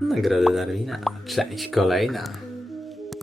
Nagrody Darwina, część kolejna.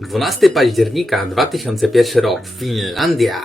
12 października 2001 rok, Finlandia.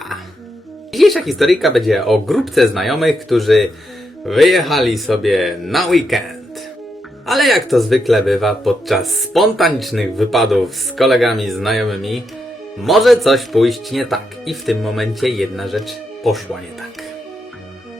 Dzisiejsza historyjka będzie o grupce znajomych, którzy wyjechali sobie na weekend. Ale jak to zwykle bywa podczas spontanicznych wypadów z kolegami znajomymi, może coś pójść nie tak. I w tym momencie jedna rzecz poszła nie tak.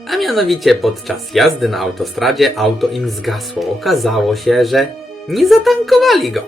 A mianowicie podczas jazdy na autostradzie auto im zgasło. Okazało się, że nie zatankowali go.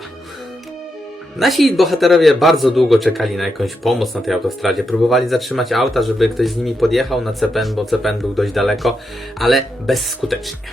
Nasi bohaterowie bardzo długo czekali na jakąś pomoc na tej autostradzie. Próbowali zatrzymać auta, żeby ktoś z nimi podjechał na CPN, bo CPN był dość daleko, ale bezskutecznie.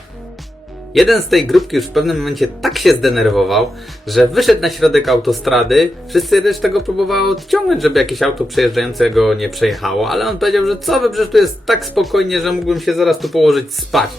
Jeden z tej grupki już w pewnym momencie tak się zdenerwował, że wyszedł na środek autostrady. Wszyscy resztę go próbowało odciągnąć, żeby jakieś auto przejeżdżającego nie przejechało, ale on powiedział, że co wy, przecież tu jest tak spokojnie, że mógłbym się zaraz tu położyć spać.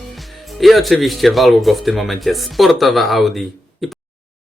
I oczywiście walło go w tym momencie sportowe Audi